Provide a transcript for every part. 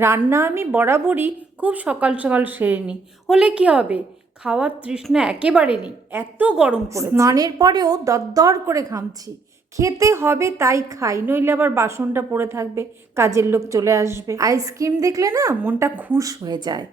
রান্না আমি বরাবরই খুব সকাল সকাল সেরে নিই। হলে কি হবে? খাওয়ার তৃষ্ণা একেবারে নেই। এত গরম পড়ে স্নানের পরেও দরদর করে ঘামছি। খেতে হবে তাই খাই, নইলে আবার বাসনটা পড়ে থাকবে, কাজের লোক চলে আসবে। আইসক্রিম দেখলে না মনটা খুশ হয়ে যায়।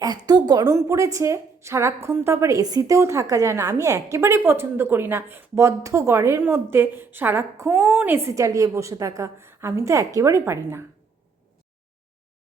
এত গরম পড়েছে, সারাক্ষণ তো আবার এসিতেও থাকা যায় না। আমি একেবারেই পছন্দ করি না। বদ্ধ ঘরের মধ্যে সারাক্ষণ এসি চালিয়ে বসে থাকা। আমি তো একেবারে পারি না।